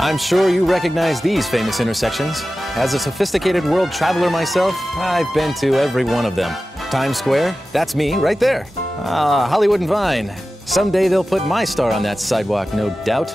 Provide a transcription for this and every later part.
I'm sure you recognize these famous intersections. As a sophisticated world traveler myself, I've been to every one of them. Times Square, that's me right there. Ah, Hollywood and Vine. Someday they'll put my star on that sidewalk, no doubt.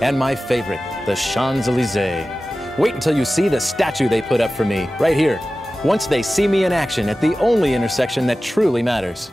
And my favorite, the Champs Elysees. Wait until you see the statue they put up for me, right here. Once they see me in action at the only intersection that truly matters.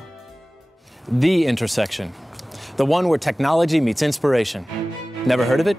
The intersection. The one where technology meets inspiration. Never heard of it?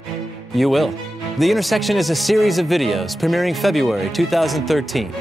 You will. The Intersection is a series of videos premiering February 2013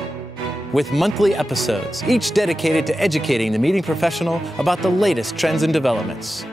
with monthly episodes, each dedicated to educating the meeting professional about the latest trends and developments.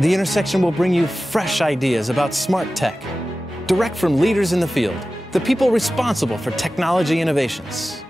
The Intersection will bring you fresh ideas about smart tech, direct from leaders in the field, the people responsible for technology innovations.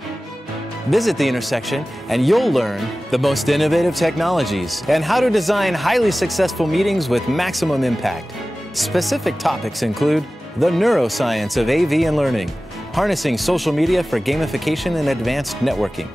Visit the intersection and you'll learn the most innovative technologies and how to design highly successful meetings with maximum impact. Specific topics include the neuroscience of AV and learning, harnessing social media for gamification and advanced networking,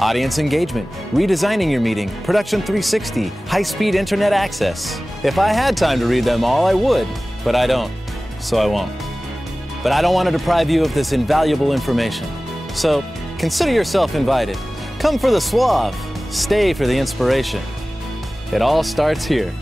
audience engagement, redesigning your meeting, production 360, high-speed internet access. If I had time to read them all, I would, but I don't, so I won't. But I don't want to deprive you of this invaluable information. So consider yourself invited. Come for the suave, stay for the inspiration. It all starts here.